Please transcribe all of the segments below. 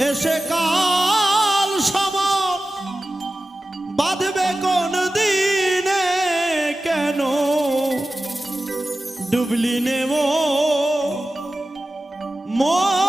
এসে কাল সমর বাঁধবে কোন দিনে কেন? ডুবলি নেব মন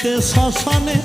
থেকে শ্মশানে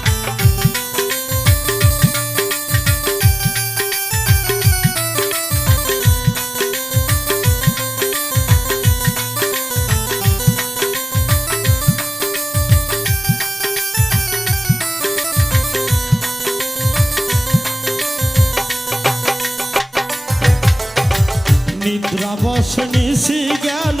সে নিশি গেল,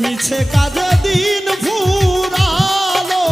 মিছে কাজে দিন ফুরালো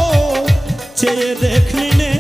চেয়ে দেখলি নে,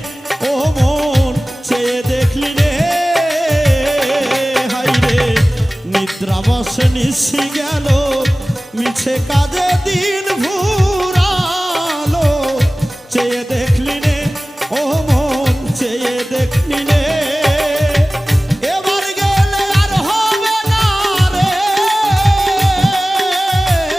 ও মন, চেয়ে দেখলি নে। হাইরে নিদ্রা বসে নিশি গেল, মিছে কাজে দিন ভু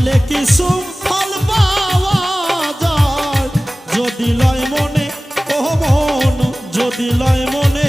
সাজলে কিছু ফল পাওয়া যায়। যদি লয় মনে, ও মন, যদি লয় মনে,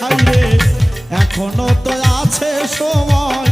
হাইরে, এখনও তো আছে সময়,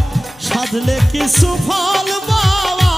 সাজলে কিছু ফল পাওয়া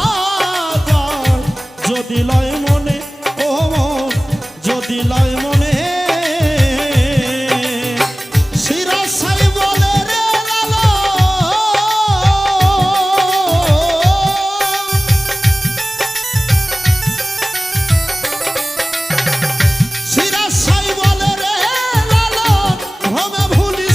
যায়। যদি লয় মনে, ও মন, যদি লয়